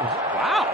Wow.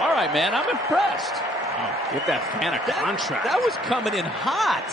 All right, man, I'm impressed. Oh, give that fan a That, contract. that was coming in hot.